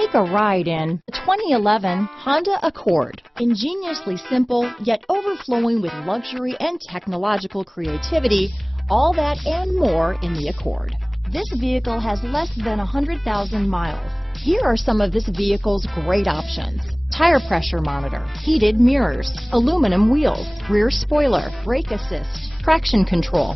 Take a ride in the 2011 Honda Accord. Ingeniously simple, yet overflowing with luxury and technological creativity, all that and more in the Accord. This vehicle has less than 100,000 miles. Here are some of this vehicle's great options. Tire pressure monitor, heated mirrors, aluminum wheels, rear spoiler, brake assist, traction control,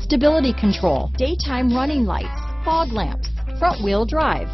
stability control, daytime running lights, fog lamps, front wheel drive,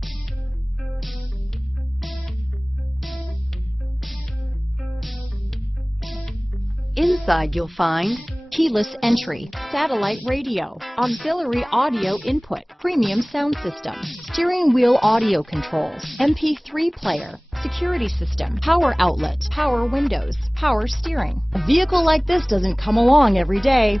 Inside you'll find keyless entry, satellite radio, auxiliary audio input, premium sound system, steering wheel audio controls, MP3 player, security system, power outlet, power windows, power steering. A vehicle like this doesn't come along every day.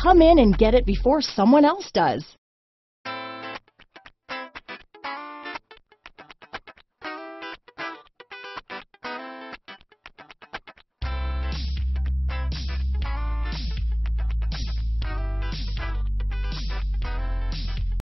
Come in and get it before someone else does.